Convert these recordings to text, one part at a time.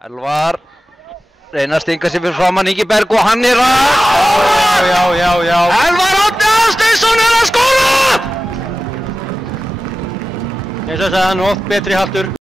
Elvar reyna að stinga sér fyrir framann Ingi Berg og hann er að Já, já, já, já. Elvar Átni Aðsteinsson er að skóla Eins og sagði hann oft betri haltur.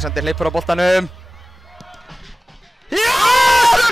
Alexander hlipur á boltanum. Já!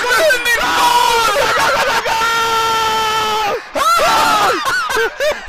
Guðum minn góð!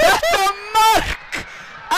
Þetta mark!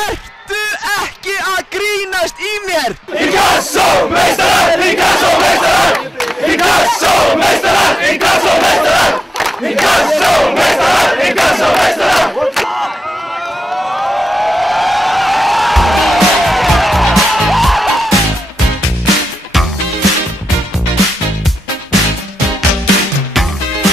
Ertu ekki að grínast í mér? Ingasso meistarar! Ingasso meistarar! Ingasso meistarar!